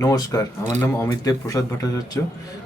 নমস্কার, আমার নাম অমিত দেব প্রসাদ ভট্টাচার্য।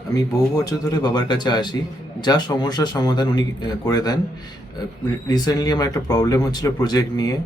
আমি বহু বছর ধরে বাবার কাছে আসি। যা সমস্যার সমাধান উনি করে দেন। রিসেন্টলি আমার একটা প্রবলেম হচ্ছিল প্রজেক্ট নিয়ে।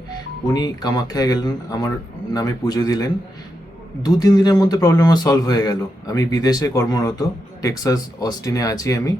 উনি কামাখ্যায় গেলেন, আমার নামে পুজো দিলেন। দু তিন দিনের মধ্যে প্রবলেম আমার সলভ হয়ে গেল। আমি বিদেশে কর্মরত, টেক্সাস, অস্টিনে আছি আমি।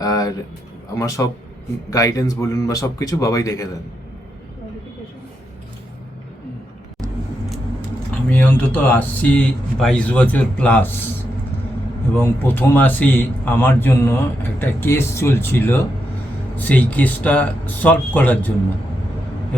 আর আমার সব গাইডেন্স বলুন বা সব কিছু বাবাই দেখে দেন। আমি অন্তত আসছি বাইশ বছর প্লাস এবং প্রথম আসি আমার জন্য একটা কেস চলছিল, সেই কেসটা সলভ করার জন্য।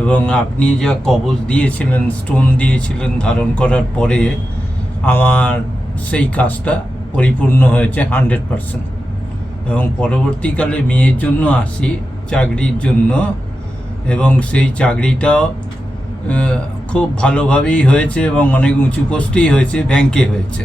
এবং আপনি যা কবজ দিয়েছিলেন স্টোন দিয়েছিলেন, ধারণ করার পরে আমার সেই কাজটা পরিপূর্ণ হয়েছে হান্ড্রেড পারসেন্ট এবং পরবর্তীকালে মেয়ের জন্য আসি চাকরির জন্য। এবং সেই চাকরিটাও খুব ভালোভাবেই হয়েছে এবং অনেক উঁচু পোস্টেই হয়েছে ব্যাংকে হয়েছে।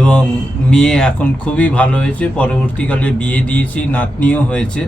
এবং মেয়ে এখন খুবই ভালো হয়েছে, পরবর্তীকালে বিয়ে দিয়েছি, নাতনিও হয়েছে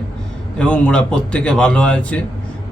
এবং ওরা প্রত্যেকে ভালো আছে।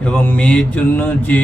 এবং মেয়ের জন্য যে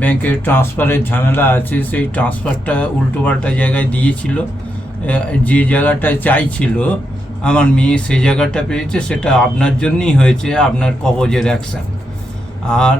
ব্যাংকের ট্রান্সফারের ঝামেলা আছে, সেই ট্রান্সফারটা উল্টোপাল্টা জায়গায় দিয়েছিল। যে জায়গাটায় চাইছিল, আমার মেয়ে সেই জায়গাটা পেয়েছে, সেটা আপনার জন্যই হয়েছে, আপনার কবজের অ্যাকশান আর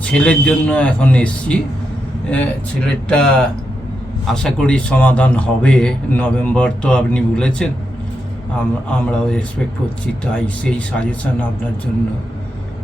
ছেলের জন্য এখন এসছি। আহ, ছেলেরটা আশা করি সমাধান হবে। নভেম্বর তো আপনি বলেছেন। আম- আমরাও এক্সপেক্ট করছি তাই সেই সাজেশান আপনার জন্য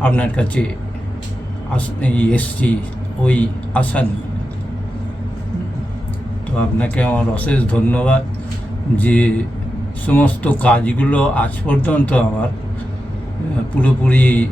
আপনার কাছে এসছি ওই আশা নিয়ে। তো আপনাকে আমার অশেষ ধন্যবাদ যে সমস্ত কাজগুলো আজ পর্যন্ত আমার পুরোপুরি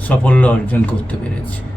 সাফল্য অর্জন করতে পেরেছি।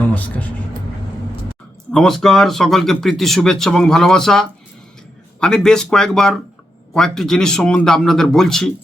নমস্কার। নমস্কার, সকলকে প্রীতি, শুভেচ্ছা এবং ভালোবাসা। আমি বেশ কয়েকবার কয়েকটি জিনিস সম্বন্ধে আপনাদের বলছি,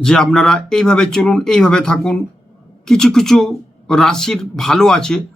যে আপনারা এইভাবে চলুন, এইভাবে থাকুন। কিছু কিছু রাশির ভালো আছে,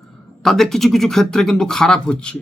তাদের কিছু কিছু ক্ষেত্রে কিন্তু খারাপ হচ্ছে।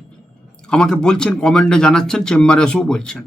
আমাকে বলছেন, কমেন্টে জানাচ্ছেন, চেম্বারে এসেও বলছেন।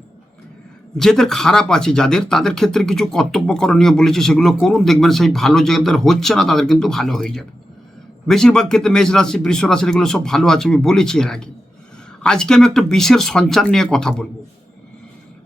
যেদের খারাপ আছে যাদের, তাদের ক্ষেত্রে কিছু কর্তব্য করণীয় বলেছি, সেগুলো করুন। দেখবেন সেই ভালো যাদের হচ্ছে না, তাদের কিন্তু ভালো হয়ে যাবে। বেশিরভাগ ক্ষেত্রে মেষ রাশি, বৃষ রাশি, এগুলো সব ভালো আছে, আমি বলেছি এর আগে। আজকে আমি একটা বিশের সঞ্চার নিয়ে কথা বলব।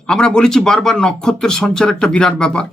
আমরা বলেছি বারবার নক্ষত্রের সঞ্চার একটা বিরাট ব্যাপার।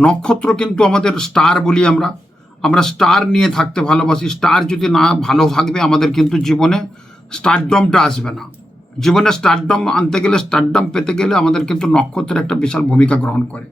নক্ষত্র কিন্তু আমাদের স্টার বলি আমরা। আমরা স্টার নিয়ে থাকতে ভালোবাসি। স্টার যদি না ভালো থাকবে, আমাদের কিন্তু জীবনে স্টারডমটা আসবে না। জীবনে স্টারডম আনতে গেলে, স্টারডম পেতে গেলে আমাদের কিন্তু নক্ষত্রের একটা বিশাল ভূমিকা গ্রহণ করে।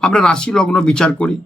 আমরা রাশি লগ্ন বিচার করি।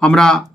আমরা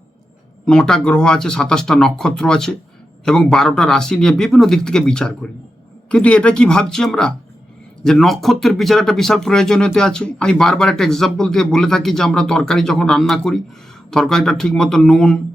নটা গ্রহ আছে, সাতাশটা নক্ষত্র আছে এবং বারোটা রাশি নিয়ে বিভিন্ন দিক থেকে বিচার করি। কিন্তু এটা কি ভাবছি আমরা? যে নক্ষত্রের বিচার একটা বিশাল প্রয়োজনীয়তা আছে। আমি বারবার একটা এক্সাম্পল দিয়ে বলে থাকি যে আমরা তরকারি যখন রান্না করি, তরকারিটা ঠিকমতো নুন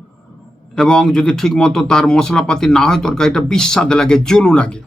এবং যদি ঠিকমতো তার মশলাপাতি না হয়, তরকারিটা বিস্বাদ লাগে, জলু লাগে।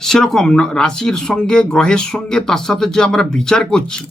সেরকম রাশির সঙ্গে, গ্রহের সঙ্গে তার সাথে যে আমরা বিচার করছি,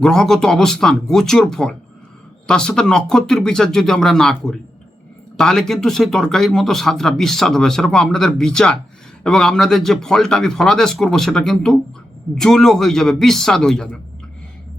গ্রহগত অবস্থান, গোচর ফল তার সাথে নক্ষত্রের বিচার যদি আমরা না করি, তাহলে কিন্তু সেই তরকারির মতো স্বাদটা বিস্বাদ হবে। সেরকম আপনাদের বিচার এবং আপনাদের যে ফলটা আমি ফলাদেশ করব, সেটা কিন্তু জলো হয়ে যাবে, বিস্বাদ হয়ে যাবে।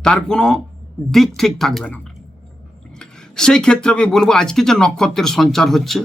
তার কোনো দিক ঠিক থাকবে না। সেই ক্ষেত্রে আমি বলব, আজকে যে নক্ষত্রের সঞ্চার হচ্ছে,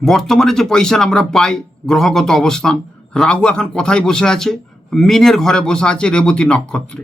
বর্তমানে যে পয়সা আমরা পাই গ্রহগত অবস্থান, রাহু এখন কোথায় বসে আছে, মিনের ঘরে বসে আছে রেবতী নক্ষত্রে।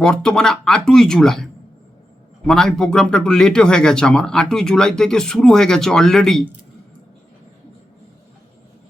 বর্তমানে আটই জুলাই। মানে আমি প্রোগ্রামটা একটু লেটে হয়ে গেছে আমার। আটই জুলাই থেকে শুরু হয়ে গেছে অলরেডি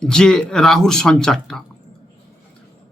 যে রাহুর সঞ্চারটা।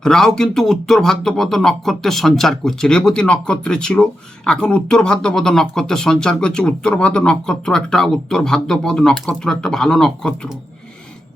রাহু কিন্তু উত্তর ভাদ্রপদ নক্ষত্রের সঞ্চার করছে। রেবতী নক্ষত্রে ছিল, এখন উত্তর ভাদ্রপদ নক্ষত্রের সঞ্চার করছে। উত্তর ভাদ্র নক্ষত্র একটা, উত্তর ভাদ্রপদ নক্ষত্র একটা ভালো নক্ষত্র।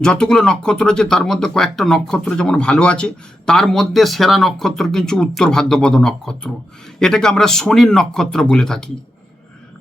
যতগুলো নক্ষত্র আছে, তার মধ্যে কয়েকটা নক্ষত্র যেমন ভালো আছে, তার মধ্যে সেরা নক্ষত্র কিন্তু উত্তর ভাদ্রপদ নক্ষত্র। এটাকে আমরা শনির নক্ষত্র বলে থাকি।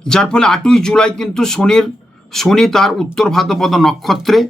যার ফলে আটই জুলাই কিন্তু শনির, শনি তার উত্তর ভাদ্রপদ নক্ষত্রে,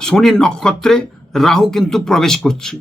শনির নক্ষত্রে রাহু কিন্তু প্রবেশ করছে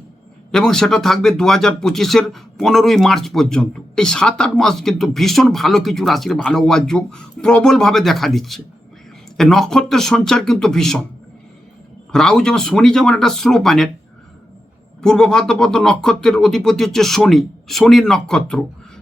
এবং সেটা থাকবে দু হাজার পঁচিশের পনেরোই মার্চ পর্যন্ত। এই সাত আট মাস কিন্তু ভীষণ ভালো কিছু রাশির ভালো হওয়ার যোগ প্রবলভাবে দেখা দিচ্ছে। নক্ষত্রের সঞ্চার কিন্তু ভীষণ। রাহু যেমন শনি যেমন একটা স্লো প্ল্যানেট, পূর্ব ভাদ্রপদ নক্ষত্রের অধিপতি হচ্ছে শনি, শনির নক্ষত্র।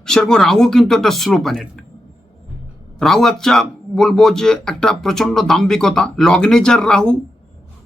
সেরকম রাহু কিন্তু একটা স্লো প্ল্যানেট। রাহু একটা বলব যে একটা প্রচণ্ড দাম্ভিকতা। লগ্নে যার রাহু,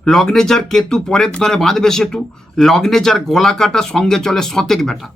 লগ্নে যার কেতু, পরের ধরে বাঁধবে সেতু, লগ্নে যার গলা কাটা সঙ্গে চলে শতেক বেটা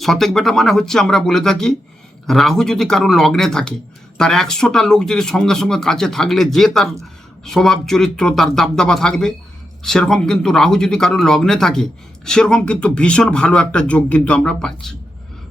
শতেক বেটা মানে হচ্ছে আমরা বলে থাকি, রাহু যদি কারোর লগ্নে থাকে, তার একশোটা লোক যদি সঙ্গে সঙ্গে কাছে থাকলে যে তার স্বভাব, চরিত্র তার দাবদাবা থাকবে। সেরকম কিন্তু রাহু যদি কারোর লগ্নে থাকে, সেরকম কিন্তু ভীষণ ভালো একটা যোগ কিন্তু আমরা পাচ্ছি।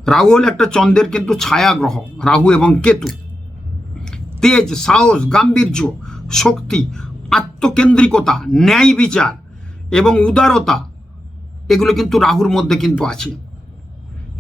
রাহু হল একটা চন্দ্রের কিন্তু ছায়া গ্রহ, রাহু এবং কেতু। তেজ, সাহস, গাম্ভীর্য, শক্তি, আত্মকেন্দ্রিকতা, ন্যায় বিচার এবং উদারতা, এগুলো কিন্তু রাহুর মধ্যে কিন্তু আছে।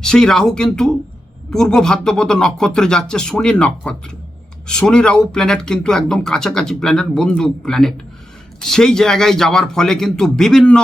সেই রাহু কিন্তু পূর্ব ভাদ্রপদ নক্ষত্রে যাচ্ছে শনির নক্ষত্র। শনি, রাহু প্ল্যানেট কিন্তু একদম কাছাকাছি প্ল্যানেট বন্ধু প্ল্যানেট সেই জায়গায় যাওয়ার ফলে কিন্তু বিভিন্ন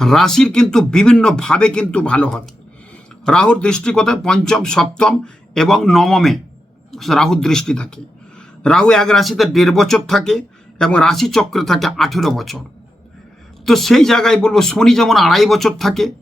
রাশির কিন্তু বিভিন্নভাবে কিন্তু ভালো হবে রাহুর দৃষ্টি কোথায়? পঞ্চম, সপ্তম এবং নবমে রাহুর দৃষ্টি থাকে। রাহু এক রাশিতে দেড় বছর থাকে এবং রাশি চক্রে থাকে আঠেরো বছর। তো সেই জায়গায় বলব শনি যেমন আড়াই বছর থাকে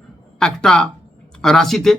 একটা রাশিতে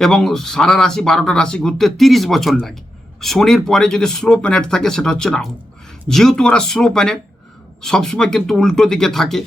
এবং সারা রাশি, বারোটা রাশি ঘুরতে তিরিশ বছর লাগে। শনির পরে যদি স্লো প্ল্যানেট থাকে, সেটা হচ্ছে রাহু। যেহেতু ওরা স্লো প্ল্যানেট সবসময় কিন্তু উল্টো দিকে থাকে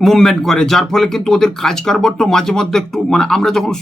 মুভমেন্ট করে, যার ফলে কিন্তু ওদের কাজ কারবারটা মাঝে মধ্যে একটু মানে আমরা যখন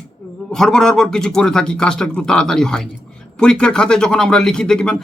হরবর হরবর কিছু করে থাকি, কাজটা একটু তাড়াতাড়ি হয়নি। পরীক্ষার খাতায় যখন আমরা লিখি, দেখবেন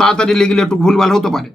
তাড়াতাড়ি লিখলে একটু ভুলভাল হতে পারে।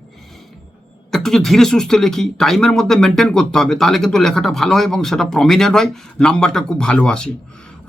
একটু যদি ধীরে সুস্থে লিখি টাইমের মধ্যে মেনটেন করতে হবে, তাহলে কিন্তু লেখাটা ভালো হয় এবং সেটা প্রমিনেন্ট হয় নাম্বারটা খুব ভালো আসে।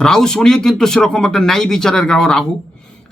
রাহু শনিয়ে কিন্তু সেরকম একটা ন্যায় বিচারের গ্রহ রাহু।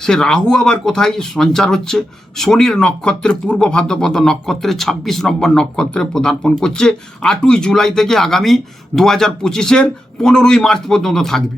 সে রাহু আবার কোথায়? সঞ্চার হচ্ছে। শনির নক্ষত্রে, পূর্ব ভাদ্রপদ নক্ষত্রে, ছাব্বিশ নম্বর নক্ষত্রে পদার্পণ করছে। আটই জুলাই থেকে আগামী দু হাজার পঁচিশের পনেরোই মার্চ পর্যন্ত থাকবে।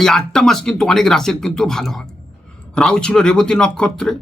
এই আটটা মাস কিন্তু অনেক রাশির কিন্তু ভালো হবে রাহু ছিল রেবতী নক্ষত্রে,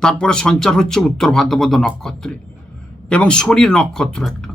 তারপরে সঞ্চার হচ্ছে উত্তর ভাদ্রপদ নক্ষত্রে এবং শনির নক্ষত্র একটা।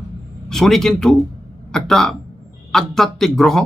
শনি কিন্তু একটা আধ্যাত্মিক গ্রহ।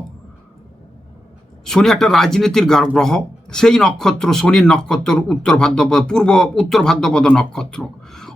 শনি একটা রাজনীতির গ্রহ। সেই নক্ষত্র, শনির নক্ষত্র, উত্তর ভাদ্রপদ, পূর্ব, উত্তর ভাদ্রপদ নক্ষত্র।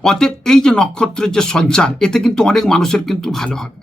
অতএব এই যে নক্ষত্রের যে সঞ্চার, এতে কিন্তু অনেক মানুষের কিন্তু ভালো হবে।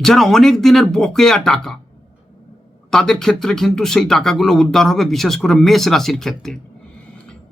যারা অনেক দিনের বকেয়া টাকা, তাদের ক্ষেত্রে কিন্তু সেই টাকাগুলো উদ্ধার হবে, বিশেষ করে মেষ রাশির ক্ষেত্রে।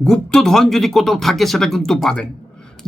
গুপ্ত ধন যদি কোথাও থাকে, সেটা কিন্তু পাবেন।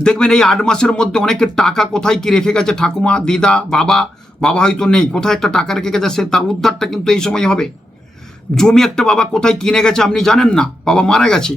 দেখবেন এই আট মাসের মধ্যে অনেকের টাকা কোথায় কি রেখে গেছে, ঠাকুমা, দিদা, বাবা বাবা হয়তো নেই, কোথায় একটা টাকা রেখে গেছে, সে তার উদ্ধারটা কিন্তু এই সময় হবে। জমি একটা বাবা কোথায় কিনে গেছে আপনি জানেন না? বাবা মারা গেছে।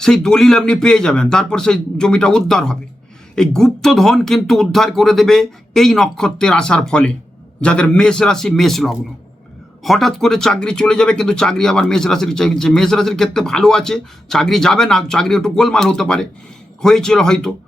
সেই দলিল আপনি পেয়ে যাবেন, তারপর সেই জমিটা উদ্ধার হবে। এই গুপ্ত ধন কিন্তু উদ্ধার করে দেবে এই নক্ষত্রের আসার ফলে, যাদের মেষ রাশি মেষ লগ্ন। হঠাৎ করে চাকরি চলে যাবে, কিন্তু চাকরি আবার মেষ রাশির চাকরি মেষ রাশির ক্ষেত্রে ভালো আছে, চাকরি যাবে না, চাকরি একটু গোলমাল হতে পারে। হয়েছিল হয়তো,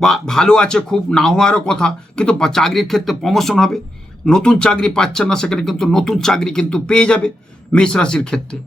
বা ভালো আছে খুব, না হওয়ারও কথা, কিন্তু চাকরির ক্ষেত্রে প্রমোশন হবে। নতুন চাকরি পাচ্ছেন না, সেখানে কিন্তু নতুন চাকরি কিন্তু পেয়ে যাবে মেষ রাশির ক্ষেত্রে।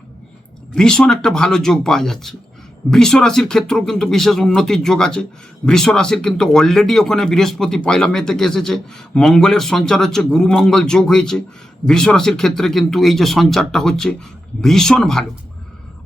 ভীষণ একটা ভালো যোগ পাওয়া যাচ্ছে। বৃষ রাশির ক্ষেত্রেও কিন্তু বিশেষ উন্নতির যোগ আছে। বৃষ রাশির কিন্তু অলরেডি ওখানে বৃহস্পতি পয়লা মে থেকে এসেছে। মঙ্গলের সঞ্চার হচ্ছে, গুরু মঙ্গল যোগ হয়েছে। বৃষ রাশির ক্ষেত্রে কিন্তু এই যে সঞ্চারটা হচ্ছে, ভীষণ ভালো।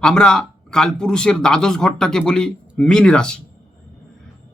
আমরা কালপুরুষের দ্বাদশ ঘরটাকে বলি মীন রাশি।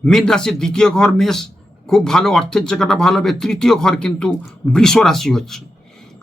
মীন রাশির দ্বিতীয় ঘর মেষ খুব ভালো অর্থের জায়গাটা ভালো হবে। তৃতীয় ঘর কিন্তু বৃষ রাশি হচ্ছে।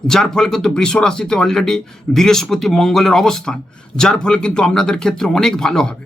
যার ফলে কিন্তু বৃষ রাশিতে অলরেডি বৃহস্পতি মঙ্গলের অবস্থান। যার ফলে কিন্তু আপনাদের ক্ষেত্রে অনেক ভালো হবে।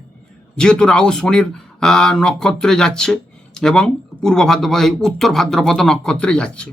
যেহেতু রাহু শনির নক্ষত্রে যাচ্ছে এবং পূর্ব এই উত্তর ভাদ্রপদ নক্ষত্রে যাচ্ছে।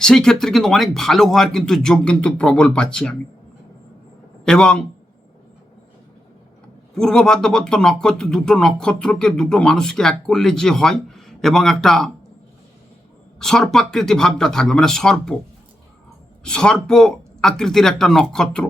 সেই ক্ষেত্রে কিন্তু অনেক ভালো হওয়ার কিন্তু যোগ কিন্তু প্রবল পাচ্ছি আমি। এবং পূর্ব ভাদ্রপদ নক্ষত্র, দুটো নক্ষত্রকে, দুটো মানুষকে এক করলে যে হয় এবং একটা সর্পাকৃতি ভাবটা থাকবে মানে সর্প। সর্প আকৃতির একটা নক্ষত্র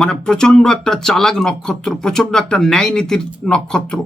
মানে প্রচণ্ড একটা চালাক নক্ষত্র, প্রচণ্ড একটা ন্যায় নীতির নক্ষত্র।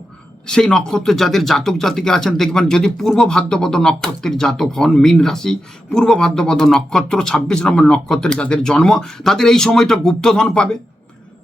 সেই নক্ষত্র যাদের জাতক জাতিকে আছেন, দেখবেন যদি পূর্ব ভাদ্রপদ নক্ষত্রের জাতক হন, মীন রাশি, পূর্ব ভাদ্রপদ নক্ষত্র, ছাব্বিশ নম্বর নক্ষত্রের যাদের জন্ম, তাদের এই সময়টা গুপ্তধন পাবে।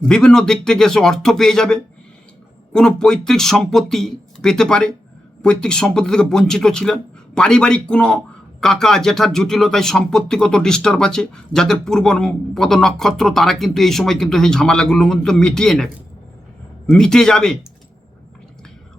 বিভিন্ন দিক থেকে এসে অর্থ পেয়ে যাবে। কোনো পৈতৃক সম্পত্তি পেতে পারে। পৈতৃক সম্পত্তি থেকে বঞ্চিত ছিলেন। পারিবারিক কোনো কাকা জেঠার জটিলতায় সম্পত্তিগত ডিস্টার্ব আছে। যাদের পূর্ব পদ নক্ষত্র, তারা কিন্তু এই সময় কিন্তু সেই ঝামেলাগুলো কিন্তু মিটিয়ে নেবে। মিটে যাবে।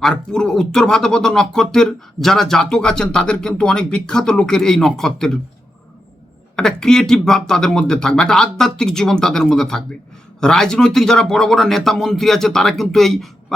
আর পূর্ব, উত্তর ভাদ্রপদ নক্ষত্রের যারা জাতক আছেন, তাদের কিন্তু অনেক বিখ্যাত লোকের এই নক্ষত্রের একটা ক্রিয়েটিভ ভাব তাদের মধ্যে থাকবে, একটা আধ্যাত্মিক জীবন তাদের মধ্যে থাকবে। রাজনৈতিক যারা বড় বড় নেতা মন্ত্রী আছে, তারা কিন্তু এই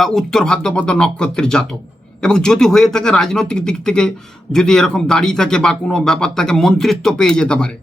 উত্তর ভাদ্রপদ নক্ষত্রের জাতক। এবং যদি হয়ে থাকে রাজনৈতিক দিক থেকে যদি এরকম দাঁড়িয়ে থাকে বা কোনো ব্যাপার থাকে, মন্ত্রিত্ব পেয়ে যেতে পারে।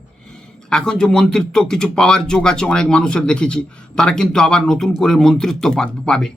এখন যে মন্ত্রিত্ব কিছু পাওয়ার যোগ আছে, অনেক মানুষের দেখেছি, তারা কিন্তু আবার নতুন করে মন্ত্রিত্ব পাবে।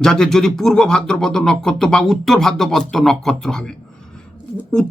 যাদের যদি পূর্ব ভাদ্রপদ নক্ষত্র বা উত্তর ভাদ্রপদ নক্ষত্র হবে।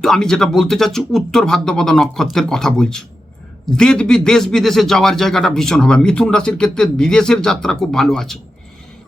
আমি যেটা বলতে চাচ্ছি, উত্তর ভাদ্রপদ নক্ষত্রের কথা বলছি। দেশ বিদেশে যাওয়ার জায়গাটা ভীষণ হবে। মিথুন রাশির ক্ষেত্রে বিদেশের যাত্রা খুব ভালো আছে।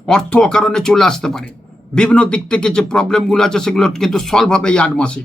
অর্থ অকারণে চলে আসতে পারে। বিভিন্ন দিক থেকে যে প্রবলেমগুলো আছে সেগুলো কিন্তু সলভ হবে এই আট মাসে।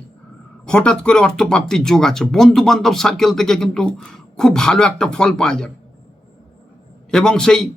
হঠাৎ করে অর্থপ্রাপ্তির যোগ আছে। বন্ধু বান্ধব সার্কেল থেকে কিন্তু খুব ভালো একটা ফল পাওয়া যাবে। এবং সেই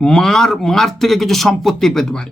মার মার থেকে কিছু সম্পত্তি পেতে পারে।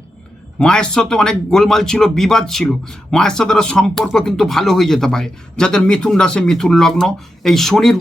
মায়ের সাথে অনেক গোলমাল ছিল, বিবাদ ছিল। মায়ের সাথে একটা সম্পর্ক কিন্তু ভালো হয়ে যেতে পারে। যাদের মিথুন রাশি, মিথুন লগ্ন, এই শনির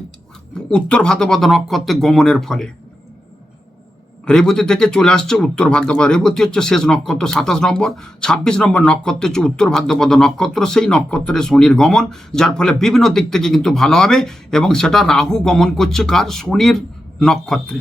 উত্তর ভাদ্রপদ নক্ষত্রে গমনের ফলে। রেবতী থেকে চলে আসছে উত্তর ভাদ্রপদ। রেবতী হচ্ছে শেষ নক্ষত্র, সাতাশ নম্বর। ছাব্বিশ নম্বর নক্ষত্র হচ্ছে উত্তর ভাদ্রপদ নক্ষত্র। সেই নক্ষত্রে শনির গমন, যার ফলে বিভিন্ন দিক থেকে কিন্তু ভালো হবে এবং সেটা রাহু গমন করছে কার? শনির নক্ষত্রে।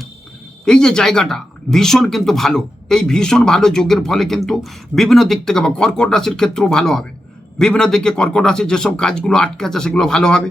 এই যে জায়গাটা, ভীষণ কিন্তু ভালো। এই ভীষণ ভালো যোগের ফলে কিন্তু বিভিন্ন দিক থেকে বা কর্কট রাশির ক্ষেত্রেও ভালো হবে। বিভিন্ন দিকে কর্কট রাশির যেসব কাজগুলো আটকে আছে সেগুলো ভালো হবে।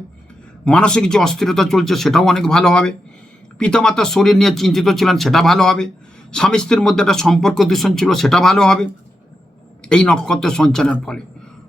মানসিক যে অস্থিরতা চলছে সেটাও অনেক ভালো হবে। পিতামাতার শরীর নিয়ে চিন্তিত ছিলেন, সেটা ভালো হবে। স্বামী স্ত্রীর মধ্যে একটা সম্পর্ক দূষণ ছিল, সেটা ভালো হবে। এই নক্ষত্রের সঞ্চারের ফলে।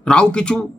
রাহু কিছু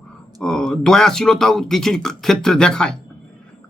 দয়াশীলতাও কিছু ক্ষেত্রে দেখায়।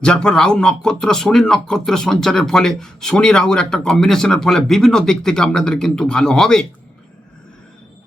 যার ফলে রাহু নক্ষত্র শনির নক্ষত্রের সঞ্চারের ফলে, শনি রাহুর একটা কম্বিনেশনের ফলে বিভিন্ন দিক থেকে আপনাদের কিন্তু ভালো হবে।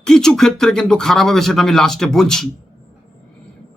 কিছু ক্ষেত্রে কিন্তু খারাপ হবে, সেটা আমি লাস্টে বলছি।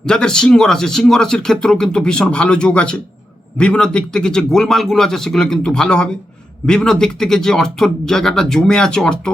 যাদের সিংহ রাশি, সিংহ রাশির ক্ষেত্রেও কিন্তু ভীষণ ভালো যোগ আছে। বিভিন্ন দিক থেকে যে গোলমালগুলো আছে সেগুলো কিন্তু ভালো হবে। বিভিন্ন দিক থেকে যে অর্থ জায়গাটা জমে আছে, অর্থ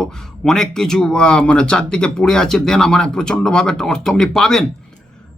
অনেক কিছু মানে চারদিকে পড়ে আছে, দেন মানে প্রচণ্ডভাবে একটা অর্থ আপনি পাবেন।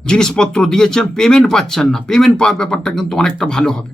জিনিসপত্র দিয়েছেন পেমেন্ট পাচ্ছেন না। পেমেন্ট পাওয়ার ব্যাপারটা কিন্তু অনেকটা ভালো হবে।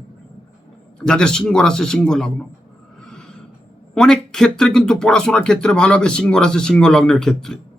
যাদের সিংহ রাশি, সিংহ লগ্ন। অনেক ক্ষেত্রে কিন্তু পড়াশোনার ক্ষেত্রে ভালো হবে, সিংহ রাশি, সিংহ লগ্নের ক্ষেত্রে।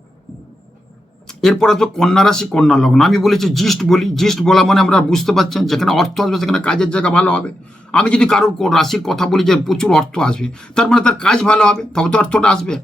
এরপর আছে কন্যা রাশি, কন্যা লগ্ন। আমি বলেছি জিস্ট বলি, জিস্ট বলা মানে আমরা বুঝতে পারছেন, যেখানে অর্থ আসবে সেখানে কাজের জায়গা ভালো হবে। আমি যদি কারোর রাশির কথা বলি যে প্রচুর অর্থ আসবে, তার মানে তার কাজ ভালো হবে, তবে তো অর্থটা আসবে।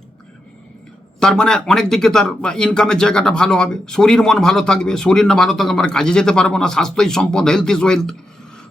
তার মানে অনেক দিকে তার ইনকামের জায়গাটা ভালো হবে, শরীর মন ভালো থাকবে, শরীর না ভালো থাকলে আমরা কাজে যেতে পারব না, স্বাস্থ্যই সম্পদ হেলথ ইজ ওয়েলথ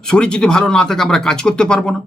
শরীর যদি ভালো না থাকে, আমরা কাজ করতে পারব না।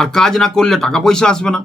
আর কাজ না করলে টাকা পয়সা আসবে না।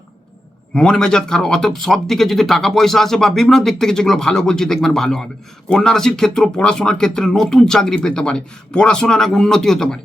মন মেজাজ খারাপ অত সব দিকে যদি টাকা পয়সা আসে বা বিভিন্ন দিক থেকে যেগুলো ভালো বলছি দেখবেন ভালো হবে। কন্যা রাশির ক্ষেত্রে, পড়াশোনার ক্ষেত্রে নতুন চাকরি পেতে পারে, পড়াশোনা অনেক উন্নতি হতে পারে।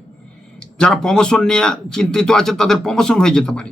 যারা প্রমোশন নিয়ে চিন্তিত আছে, তাদের প্রমোশন হয়ে যেতে পারে।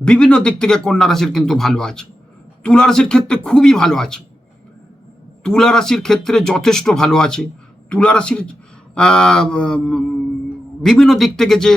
বিভিন্ন দিক থেকে কন্যা রাশির কিন্তু ভালো আছে। তুলা রাশির ক্ষেত্রে খুবই ভালো আছে। তুলা রাশির ক্ষেত্রে যথেষ্ট ভালো আছে। তুলা রাশির বিভিন্ন দিক থেকে যে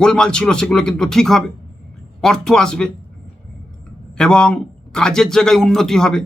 গোলমাল ছিল, সেগুলো কিন্তু ঠিক হবে। অর্থ আসবে। এবং কাজের জায়গায় উন্নতি হবে।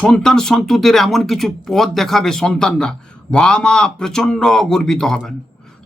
সন্তান সন্ততির এমন কিছু পথ দেখাবে সন্তানরা। বাবা মা প্রচণ্ড গর্বিত হবেন।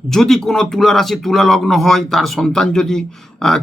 যদি কোনো তুলা রাশি তুলা লগ্ন হয়, তার সন্তান যদি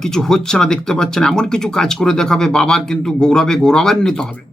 কিছু হচ্ছে না, দেখতে পাচ্ছেন, এমন কিছু কাজ করে দেখাবে, বাবার কিন্তু গৌরবে গৌরবান্বিত হবে।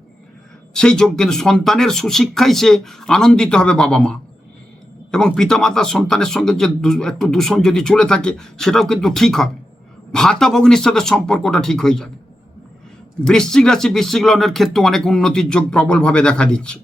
সেই যোগ কিন্তু সন্তানের সুশিক্ষায় সে আনন্দিত হবে বাবা মা এবং পিতামাতা সন্তানের সঙ্গে যে একটু দূষণ যদি চলে থাকে, সেটাও কিন্তু ঠিক হবে। ভাতা ভগ্নির সাথে সম্পর্কটা ঠিক হয়ে যাবে। বৃশ্চিক রাশি, বৃশ্চিক লগ্নের ক্ষেত্রে অনেক উন্নতির যোগ প্রবলভাবে দেখা দিচ্ছে।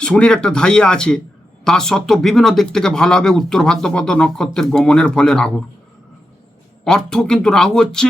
শনির একটা ধাইয়া আছে, তা সত্ত্বেও বিভিন্ন দিক থেকে ভালো হবে উত্তর ভাদ্রপদ নক্ষত্রের গমনের ফলে রাহুর অর্থ কিন্তু রাহু হচ্ছে,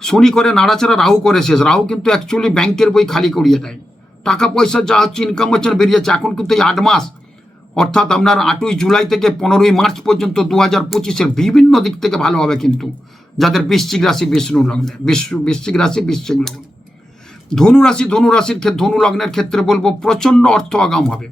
শনি করে নাড়াচাড়া, রাহু করে শেষ। রাহু কিন্তু অ্যাকচুয়ালি ব্যাংকের বই খালি করিয়ে দেয়। টাকা পয়সা যা হচ্ছে ইনকাম হচ্ছে বেরিয়ে যাচ্ছে। এখন কিন্তু এই আট মাস, অর্থাৎ আপনার আটই জুলাই থেকে পনেরোই মার্চ পর্যন্ত দু হাজার পঁচিশের বিভিন্ন দিক থেকে ভালো হবে কিন্তু। যাদের বৃশ্চিক রাশি বিষ্ণু লগ্নে বিশ্ব বৃশ্চিক রাশি বৃশ্চিক লগ্ন। ধনু রাশি, ধনু রাশির ক্ষেত্রে, ধনু লগ্নের ক্ষেত্রে বলব প্রচণ্ড অর্থ আগাম হবে।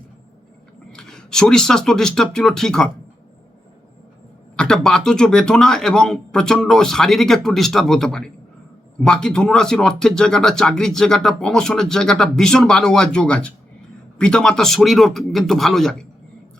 শরীর স্বাস্থ্য ডিস্টার্ব ছিল ঠিক হবে। একটা বাতজ বেতনা এবং প্রচণ্ড শারীরিক একটু ডিস্টার্ব হতে পারে। বাকি ধনুরাশির অর্থের জায়গাটা, চাকরির জায়গাটা প্রমোশনের জায়গাটা ভীষণ ভালো হওয়ার যোগ আছে। পিতামাতার শরীরও কিন্তু ভালো যাবে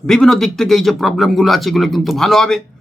বিভিন্ন দিক থেকে এই যে প্রবলেমগুলো আছে, এগুলো কিন্তু ভালো হবে।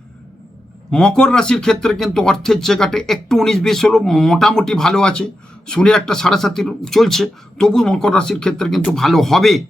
মকর রাশির ক্ষেত্রে কিন্তু অর্থের জায়গাটা একটু উনিশ বিশ হলো মোটামুটি ভালো আছে। শনির একটা সাড়ে সাতি চলছে তবু মকর রাশির ক্ষেত্রে কিন্তু ভালো হবে।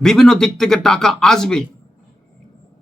বিভিন্ন দিক থেকে টাকা আসবে।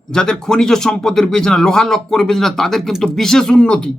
যাদের খনিজ সম্পদের বিজনেস লোহা লক্কর বিজনেস তাদের কিন্তু বিশেষ উন্নতি।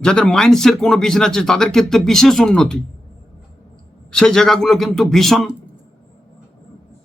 যাদের মাইন্ডসের কোনো বিজনেস আছে, তাদের ক্ষেত্রে বিশেষ উন্নতি। সেই জায়গাগুলো কিন্তু ভীষণ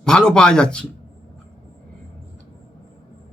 ভালো পাওয়া যাচ্ছে।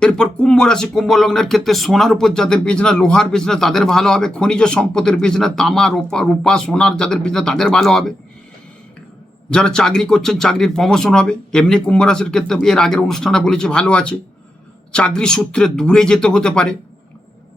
এরপর কুম্ভ রাশি, কুম্ভ লগ্নের ক্ষেত্রে সোনার উপর যাদের বিজনেস লোহার বিজনেস তাদের ভালো হবে। খনিজ সম্পদের বিজনেস তামা, রূপা রূপা, সোনার যাদের বিজনেস তাদের ভালো হবে। যারা চাকরি করছেন, চাকরির প্রমোশন হবে। এমনি কুম্ভ রাশির ক্ষেত্রে এর আগের অনুষ্ঠানে বলেছি, ভালো আছে। চাকরি সূত্রে দূরে যেতে হতে পারে।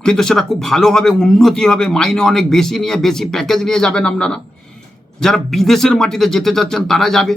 কিন্তু সেটা খুব ভালো হবে, উন্নতি হবে। মাইনে অনেক বেশি নিয়ে, বেশি প্যাকেজ নিয়ে যাবেন আপনারা। যারা বিদেশের মাটিতে যেতে চাচ্ছেন, তারা যাবে।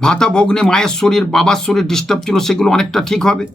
ভাতা ভগ্নে, মায়ের শরীর, বাবার শরীর ডিস্টার্ব ছিল, সেগুলো অনেকটা ঠিক হবে।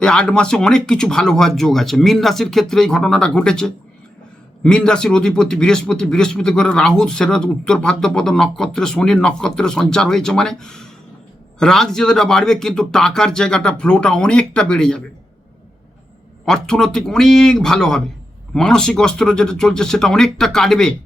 এই আট মাসে অনেক কিছু ভালো হওয়ার যোগ আছে। মীন রাশির ক্ষেত্রে এই ঘটনাটা ঘটেছে। মীন রাশির অধিপতি বৃহস্পতি বৃহস্পতি করে রাহু, সেটা উত্তর ভাদ্রপদ নক্ষত্রে শনির নক্ষত্রে সঞ্চার হয়েছে মানে রাগ যেটা বাড়বে, কিন্তু টাকার জায়গাটা ফ্লোটা অনেকটা বেড়ে যাবে। অর্থনৈতিক অনেক ভালো হবে। মানসিক অস্ত্র যেটা চলছে সেটা অনেকটা কাটবে।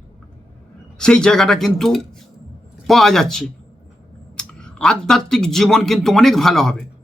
সেই জায়গাটা কিন্তু পাওয়া যাচ্ছে। আধ্যাত্মিক জীবন কিন্তু অনেক ভালো হবে।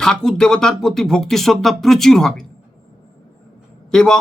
ঠাকুর দেবতার প্রতি ভক্তি শ্রদ্ধা প্রচুর হবে। এবং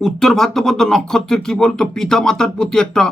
উত্তর ভাদ্রপদ নক্ষত্রের কি বলতো পিতা মাতার প্রতি একটা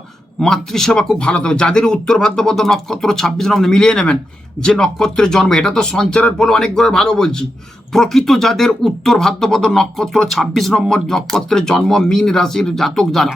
মাতৃসেবা খুব ভালো হবে যাদের উত্তর ভাদ্রপদ নক্ষত্র ছাব্বিশ নম্বর মিলিয়ে নেবেন, যে নক্ষত্রের জন্ম, এটা তো সঞ্চারের ফলে অনেকগুলো ভালো বলছি। প্রকৃত যাদের উত্তর ভাদ্রপদ নক্ষত্র ছাব্বিশ নম্বর নক্ষত্রের জন্ম, মিন রাশির জাতক যারা,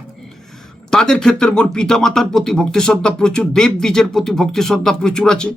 তাদের ক্ষেত্রে মোর পিতামাতার প্রতি ভক্তি শ্রদ্ধা প্রচুর, দেব দ্বিজের প্রতি ভক্তি শ্রদ্ধা প্রচুর আছে।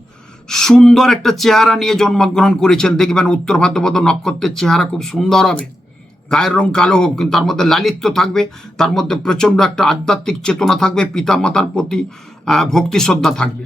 সুন্দর একটা চেহারা নিয়ে জন্মগ্রহণ করেছেন। দেখবেন উত্তর ভাদ্রপদ নক্ষত্রের চেহারা খুব সুন্দর হবে। গায়ের রং কালো হোক, কিন্তু তার মধ্যে লালিত্য থাকবে, তার মধ্যে প্রচণ্ড একটা আধ্যাত্মিক চেতনা থাকবে, পিতামাতার প্রতি ভক্তি শ্রদ্ধা থাকবে।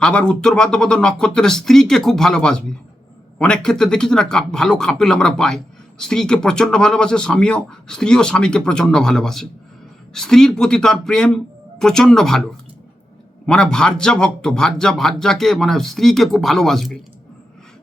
আবার উত্তর ভাদ্রপদ নক্ষত্রের স্ত্রীকে খুব ভালোবাসবে। অনেক ক্ষেত্রে দেখেছি না ভালো কাপিল আমরা পাই। স্ত্রীকে প্রচণ্ড ভালোবাসে, স্বামীও, স্ত্রীও স্বামীকে প্রচণ্ড ভালোবাসে। স্ত্রীর প্রতি তার প্রেম প্রচণ্ড ভালো। মানে ভার্যা ভক্ত, ভার্যা, ভার্যাকে মানে স্ত্রীকে খুব ভালোবাসবে।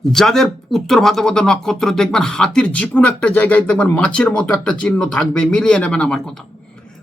যাদের উত্তর ভাদ্রপদ নক্ষত্র দেখবেন, হাতির যে কোনো একটা জায়গায় দেখবেন মাছের মতো একটা চিহ্ন থাকবে, মিলিয়ে নেবেন আমার কথা।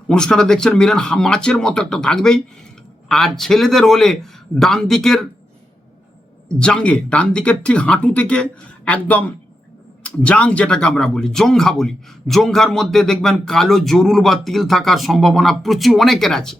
অনুষ্ঠানটা দেখছেন, মিলেন মাছের মতো একটা থাকবেই। আর ছেলেদের হলে ডান দিকের জাঙ্গে, ডান দিকের ঠিক হাঁটু থেকে একদম জাং যেটাকে আমরা বলি, জঙ্ঘা বলি। জঙ্ঘার মধ্যে দেখবেন কালো, জরুল বা তিল থাকার সম্ভাবনা প্রচুর অনেকের আছে।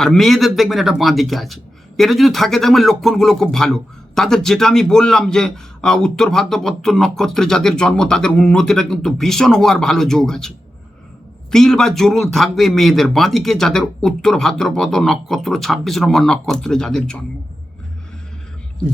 আর মেয়েদের দেখবেন এটা বাঁ দিকে আছে। এটা যদি থাকে দেখবেন লক্ষণগুলো খুব ভালো। তাদের যেটা আমি বললাম যে উত্তর ভাদ্রপত্র নক্ষত্রে যাদের জন্ম, তাদের উন্নতিটা কিন্তু ভীষণ হওয়ার ভালো যোগ আছে। তিল বা জরুল থাকবে মেয়েদের বাঁদিকে যাদের উত্তর ভাদ্রপদ নক্ষত্র, ছাব্বিশ নম্বর নক্ষত্রে যাদের জন্ম।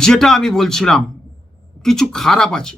যেটা আমি বলছিলাম, কিছু খারাপ আছে।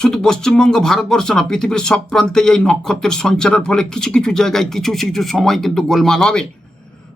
শুধু পশ্চিমবঙ্গ, ভারতবর্ষ না, পৃথিবীর সব প্রান্তে এই নক্ষত্রের সঞ্চারের ফলে কিছু কিছু জায়গায় কিছু কিছু সময় কিন্তু গোলমাল হবে।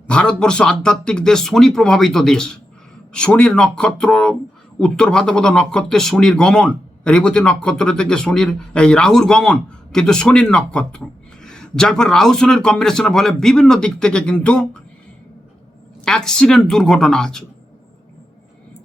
ভারতবর্ষ আধ্যাত্মিক দেশ, শনি প্রভাবিত দেশ। শনির নক্ষত্র, উত্তর ভাদ্রপদ নক্ষত্রে শনির গমন, রেবতী নক্ষত্র থেকে শনির, এই রাহুর গমন কিন্তু শনির নক্ষত্র। যার ফলে রাহু শনির কম্বিনেশনের ফলে বিভিন্ন দিক থেকে কিন্তু অ্যাক্সিডেন্ট দুর্ঘটনা আছে।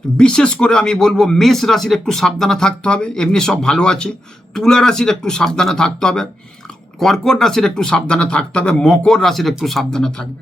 বিশেষ করে আমি বলব মেষ রাশির একটু সাবধানে থাকতে হবে, এমনি সব ভালো আছে। তুলা রাশির একটু সাবধানে থাকতে হবে, কর্কট রাশির একটু সাবধানে থাকতে হবে, মকর রাশির একটু সাবধানে থাকবে।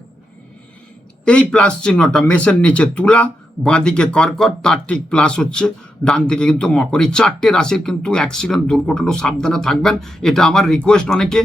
এই প্লাস চিহ্নটা মেষের নিচে তুলা, বাঁদিকে কর্কট, তার ঠিক প্লাস হচ্ছে ডান দিকে কিন্তু মকর। এই চারটে রাশির কিন্তু অ্যাক্সিডেন্ট দুর্ঘটনা সাবধানে থাকবেন। এটা আমার রিকোয়েস্ট অনেকে,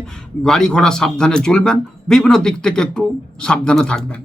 গাড়ি ঘোড়া সাবধানে চলবেন, বিভিন্ন দিক থেকে একটু সাবধানে থাকবেন।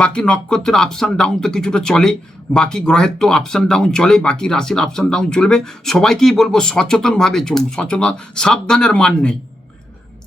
বাকি নক্ষত্রের আপস অ্যান্ড ডাউন তো কিছুটা চলেই, বাকি গ্রহের তো আপস অ্যান্ড ডাউন চলেই, বাকি রাশির আপস অ্যান্ড ডাউন চলবে। সবাইকেই বলব সচেতনভাবে চলুন, সচেতন সাবধানের মান নেই।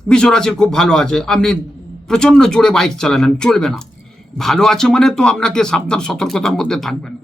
বিষ রাশির খুব ভালো আছে, আপনি প্রচণ্ড জোরে বাইক চালালেন, চলবে না। ভালো আছে মানে তো আপনাকে সাবধান, সতর্কতার মধ্যে থাকবেন।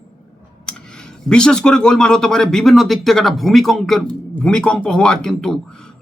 বিশেষ করে গোলমাল হতে পারে, বিভিন্ন দিক থেকে একটা ভূমিকম্পের, ভূমিকম্প হওয়ার কিন্তু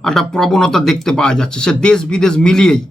একটা প্রবণতা দেখতে পাওয়া যাচ্ছে। সে দেশ বিদেশ মিলিয়েই।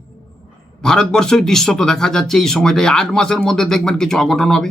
ভারতবর্ষের দৃশ্য তো দেখা যাচ্ছে এই সময়টা এই আট মাসের মধ্যে দেখবেন কিছু অঘটন হবে,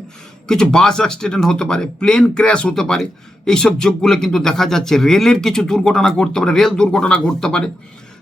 কিছু বাস অ্যাক্সিডেন্ট হতে পারে প্লেন ক্র্যাশ হতে পারে। এইসব যোগগুলো কিন্তু দেখা যাচ্ছে। রেলের কিছু দুর্ঘটনা ঘটতে পারে, রেল দুর্ঘটনা ঘটতে পারে।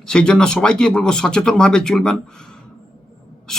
সেই জন্য সবাইকে বলব, সচেতনভাবে চলবেন।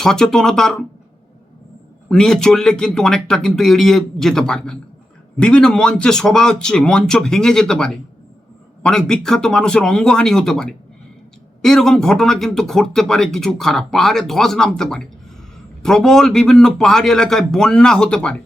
সচেতনতার নিয়ে চললে কিন্তু অনেকটা কিন্তু এড়িয়ে যেতে পারবেন। বিভিন্ন মঞ্চে সভা হচ্ছে, মঞ্চ ভেঙে যেতে পারে। অনেক বিখ্যাত মানুষের অঙ্গহানি হতে পারে। এরকম ঘটনা কিন্তু ঘটতে পারে কিছু খারাপ। পাহাড়ে ধস নামতে পারে। প্রবল বিভিন্ন পাহাড়ি এলাকায় বন্যা হতে পারে।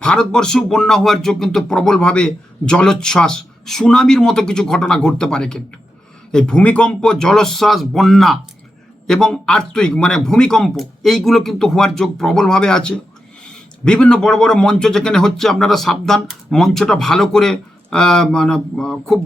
ভারতবর্ষেও বন্যা হওয়ার যোগ কিন্তু প্রবলভাবে জলোচ্ছ্বাস, সুনামির মতো কিছু ঘটনা ঘটতে পারে কিন্তু। এই ভূমিকম্প, জলোচ্ছ্বাস, বন্যা এবং আর্থিক মানে ভূমিকম্প, এইগুলো কিন্তু হওয়ার যোগ প্রবলভাবে আছে। বিভিন্ন বড় বড় মঞ্চ যেখানে হচ্ছে আপনারা সাবধান মঞ্চটা ভালো করে মানে খুব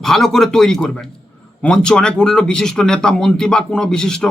ভালো করে তৈরি করবেন। মঞ্চে অনেক উঠল বিশিষ্ট নেতা, মন্ত্রী বা কোনো বিশিষ্ট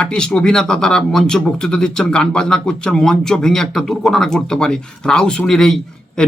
আর্টিস্ট অভিনেতা তারা মঞ্চে বক্তৃতা দিচ্ছেন, গান বাজনা করছেন, মঞ্চ ভেঙে একটা দুর্ঘটনা করতে পারে রাহু শনির এই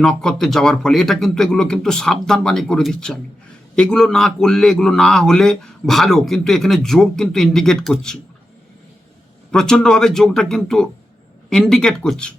নক্ষত্রে যাওয়ার ফলে। এটা কিন্তু এগুলো কিন্তু সাবধান বাণী করে দিচ্ছে আমি। এগুলো না করলে, এগুলো না হলে ভালো, কিন্তু এখানে যোগ কিন্তু ইন্ডিকেট করছে। প্রচণ্ডভাবে যোগটা কিন্তু ইন্ডিকেট করছে।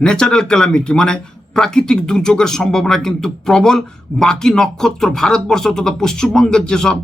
ন্যাচারাল ক্যালামিটি মানে প্রাকৃতিক দুর্যোগের সম্ভাবনা কিন্তু প্রবল। বাকি নক্ষত্র, ভারতবর্ষ তথা পশ্চিমবঙ্গের যেসব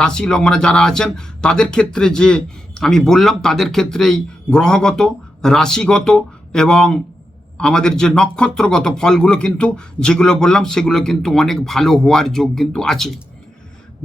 রাশি মানে যারা আছেন, তাদের ক্ষেত্রে যে আমি বললাম, তাদের ক্ষেত্রেই গ্রহগত, রাশিগত এবং আমাদের যে নক্ষত্রগত ফলগুলো কিন্তু যেগুলো বললাম, সেগুলো কিন্তু অনেক ভালো হওয়ার যোগ কিন্তু আছে।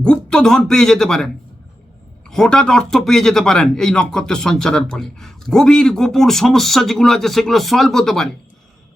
গুপ্তধন পেয়ে যেতে পারেন। হঠাৎ অর্থ পেয়ে যেতে পারেন এই নক্ষত্রের সঞ্চারের ফলে। গভীর গোপন সমস্যা যেগুলো আছে, সেগুলো সলভ হতে পারে।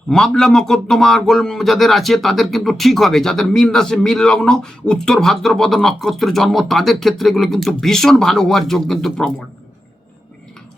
মামলা মকদ্দমা গোল যাদের আছে, তাদের কিন্তু ঠিক হবে। যাদের মীন রাশি, মীন লগ্ন, উত্তর ভাদ্রপদ নক্ষত্রের জন্ম, তাদের ক্ষেত্রে এগুলো কিন্তু ভীষণ ভালো হওয়ার যোগ কিন্তু প্রবল।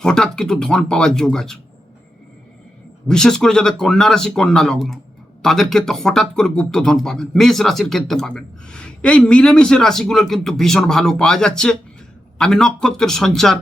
হঠাৎ কিন্তু ধন পাওয়ার যোগ আছে। বিশেষ করে যাদের কন্যা রাশি, কন্যা লগ্ন, তাদের ক্ষেত্রে হঠাৎ করে গুপ্তধন পাবেন, মেষ রাশির ক্ষেত্রে পাবেন। এই মিলেমিশে রাশিগুলো কিন্তু ভীষণ ভালো পাওয়া যাচ্ছে। আমি নক্ষত্রের সঞ্চার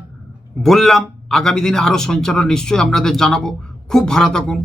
বললাম, আগামী দিনে আরও সঞ্চারণ নিশ্চয়ই আপনাদের জানাব। খুব ভালো থাকুন,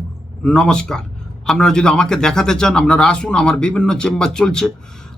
নমস্কার। আপনারা যদি আমাকে দেখাতে চান, আপনারা আসুন, আমার বিভিন্ন চেম্বার চলছে।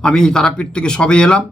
আমি এই তারাপীঠ থেকে সবে এলাম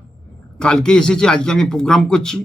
কালকে এসেছি, আজকে আমি প্রোগ্রাম করছি।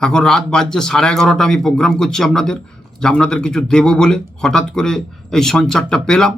এখন রাত বাজছে সাড়ে এগারোটা, আমি প্রোগ্রাম করছি আপনাদের। যে আপনাদের কিছু দেবো বলে হঠাৎ করে এই সঞ্চারটা পেলাম।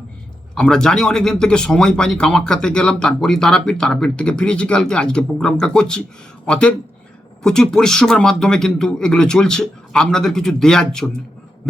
আমরা জানি অনেক দিন থেকে সময় পাইনি, কামাখ্যাতে গেলাম, তারপরেই তারাপীঠ তারাপীঠ থেকে ফিরেছি কালকে, আজকে প্রোগ্রামটা করছি। অতএব প্রচুর পরিশ্রমের মাধ্যমে কিন্তু এগুলো চলছে, আপনাদের কিছু দেওয়ার জন্য।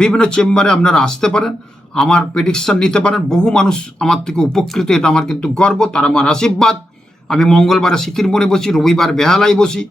বিভিন্ন চেম্বারে আপনারা আসতে পারেন, আমার প্রেডিকশান নিতে পারেন, বহু মানুষ আমার থেকে উপকৃত, এটা আমার কিন্তু গর্ব, তার আমার আশীর্বাদ। আমি মঙ্গলবারে সিতির মনে বসি, রবিবার বেহালায় বসি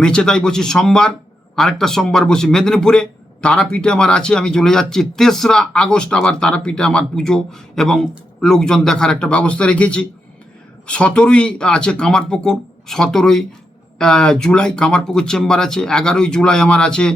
মেচেদাই বসি সোমবার, আরেকটা সোমবার বসি মেদিনীপুরে। তারাপীঠে আমার আছে, আমি চলে যাচ্ছি। তেসরা আগস্ট আবার তারাপীঠে আমার পুজো এবং লোকজন দেখার একটা ব্যবস্থা রেখেছি। সতেরোই আছে কামারপুকুর, সতেরোই জুলাই কামারপুকুর চেম্বার আছে, এগারোই জুলাই আমার আছে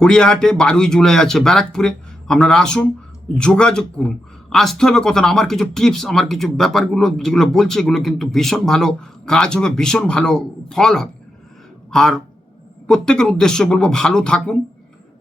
গড়িয়াহাটে, বারোই জুলাই আছে ব্যারাকপুরে। আপনারা আসুন, যোগাযোগ করুন। আসতে হবে কথা না, আমার কিছু টিপস, আমার কিছু ব্যাপারগুলো যেগুলো বলছি, এগুলো কিন্তু ভীষণ ভালো কাজ হবে, ভীষণ ভালো ফল হবে। আর প্রত্যেকের উদ্দেশ্য বলব ভালো থাকুন,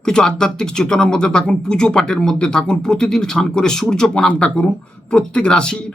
কিছু আধ্যাত্মিক চেতনার মধ্যে থাকুন, পুজো পাঠের মধ্যে থাকুন, প্রতিদিন স্নান করে সূর্য প্রণামটা করুন, প্রত্যেক রাশির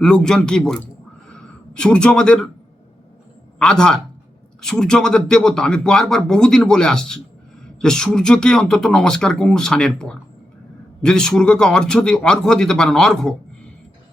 লোকজন কি বলব? সূর্য আমাদের আধার, সূর্য আমাদের দেবতা, আমি বারবার বহুদিন বলে আসছি যে সূর্যকে অন্তত নমস্কার করুন স্নানের পর। যদি সূর্যকে অর্ঘ্য দি, অর্ঘ্য দিতে পারেন, অর্ঘ্য।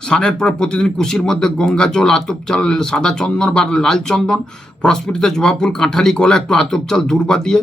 স্নানের পর প্রতিদিন কুশির মধ্যে গঙ্গা জল, আতপ চাল, সাদা চন্দন বা লাল চন্দন, প্রস্ফুটিত জবা ফুল, কাঁঠালি, কলা, একটু আতপ চাল, দূর্বা দিয়ে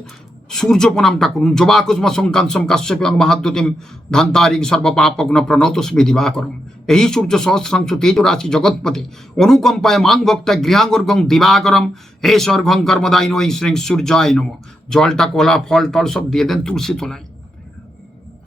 সূর্য প্রণামটা করুন। জবা কুষ্ম সংকাংসম কাশ্যপ মাহাদ্যতিম, ধান্তারিং সর্বপাপগ্ন প্রণত স্মৃতি বা করুন। এই সূর্য সহস্রাংশ তেজ রাশি জগৎপতি অনুকম্পায় মাং ভক্তা গৃহাঙ্গর্গং দিবাকরম, হে স্বর্গং কর্মদায়িন ওই শ্রেং সূর্যায় নম। জলটা, কলা, ফল, টল সব দিয়ে দেন তুলসী তোলায়।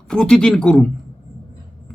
প্রতিদিন করুন।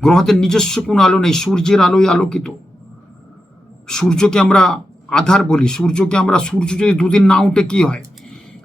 গ্রহদের নিজস্ব কোনো আলো নেই, সূর্যের আলোয় আলোকিত। সূর্যকে আমরা আধার বলি, সূর্যকে আমরা, সূর্য যদি দুদিন না উঠে কি হয়?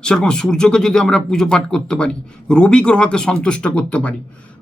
সেরকম সূর্যকে যদি আমরা পুজো পাঠ করতে পারি, রবি গ্রহকে সন্তুষ্ট করতে পারি।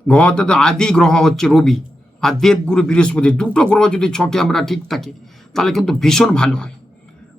গ্রহতে তো আদি গ্রহ হচ্ছে রবি আর দেবগুরু বৃহস্পতি, দুটো গ্রহ যদি ছকে আমরা ঠিক থাকি, তাহলে কিন্তু ভীষণ ভালো হয়।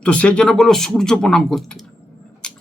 তো সেই জন্য বলো সূর্য প্রণাম করতে।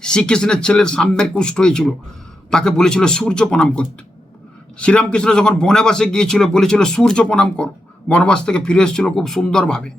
শ্রীকৃষ্ণের ছেলের সাম্যের কুষ্ঠ হয়েছিল, তাকে বলেছিল সূর্য প্রণাম করতে। শ্রীরামকৃষ্ণ যখন বনবাসে গিয়েছিল, বলেছিল, সূর্য প্রণাম করো। বনবাস থেকে ফিরে এসেছিল খুব সুন্দরভাবে।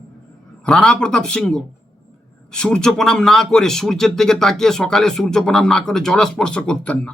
রানা প্রতাপ সিংহ, সূর্য প্রণাম না করে সূর্যের দিকে তাকিয়ে সকালে সূর্য প্রণাম না করে জলস্পর্শ করতেন না।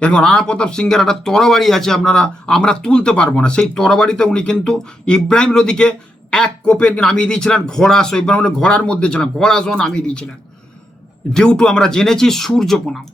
এবং রানা প্রতাপ সিংহের একটা তরবারি আছে, আপনারা, আমরা তুলতে পারব না। সেই তরবারিতে উনি কিন্তু ইব্রাহিম লোদিকে এক কোপে নামিয়ে দিয়েছিলেন, ঘোড়া সো ইব্রাহিম ঘোড়ার মধ্যে ছিলেন, ঘোড়া নামিয়ে দিয়েছিলেন। ডিউ টু আমরা জেনেছি সূর্য প্রণাম।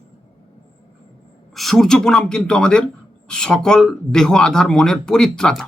সূর্য প্রণাম কিন্তু আমাদের সকল দেহ আধার মনের পরিত্রাতা।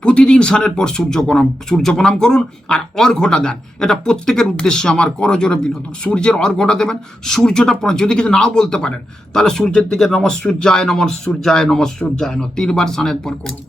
প্রতিদিন স্নানের পর সূর্য প্রণাম সূর্য প্রণাম করুন আর অর্ঘটা দেন। এটা প্রত্যেকের উদ্দেশ্যে আমার করজোরে বিনোদন। সূর্যের অর্ঘটা দেবেন, সূর্যটা যদি কিছু নাও বলতে পারেন, তাহলে সূর্যের দিকে নম সূর্যায় নম সূর্যায় নম সূর্যায় ন তিনবার স্নানের পর করুন।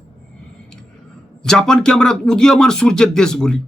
জাপানকে আমরা উদীয়মান সূর্যের দেশ বলি।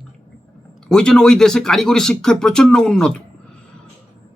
ওই জন্য ওই দেশে কারিগরি শিক্ষায় প্রচণ্ড উন্নত।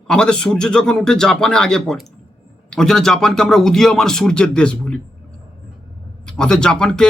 আমাদের সূর্য যখন উঠে জাপানে আগে পড়ে ওই জন্য জাপানকে আমরা উদীয়মান সূর্যের দেশ বলি। অর্থাৎ জাপানকে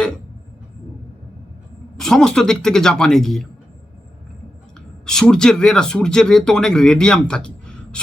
সমস্ত দিক থেকে জাপান এগিয়ে। সূর্যের রেরা সূর্যের রে তো অনেক রেডিয়াম থাকে।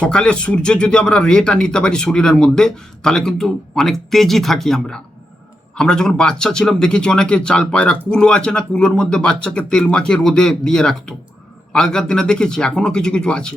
সকালে সূর্য যদি আমরা রেটা নিতে পারি শরীরের মধ্যে, তাহলে কিন্তু অনেক তেজি থাকি আমরা। আমরা যখন বাচ্চা ছিলাম, দেখেছি অনেকে চাল পায়রা কুলো আছে না, কুলোর মধ্যে বাচ্চাকে তেল মাখিয়ে রোদে দিয়ে রাখতো। আগেকার দিনে দেখেছি এখনও কিছু কিছু আছে।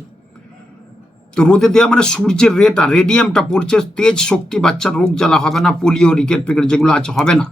তো রোদে দেওয়া মানে সূর্যের রেটা, রেডিয়ামটা পড়ছে, তেজ শক্তি বাচ্চার রোগ জ্বালা হবে না, পোলিও, রিকেট পিকেট যেগুলো আছে হবে না।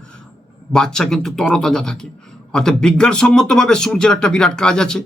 বাচ্চা কিন্তু তরতাজা থাকে। অর্থাৎ বিজ্ঞানসম্মতভাবে সূর্যের একটা বিরাট কাজ আছে।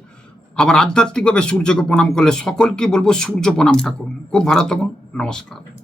আবার আধ্যাত্মিকভাবে সূর্যকে প্রণাম করলে সকলকে বলব সূর্য প্রণামটা করুন। খুব ভালো থাকুন। নমস্কার।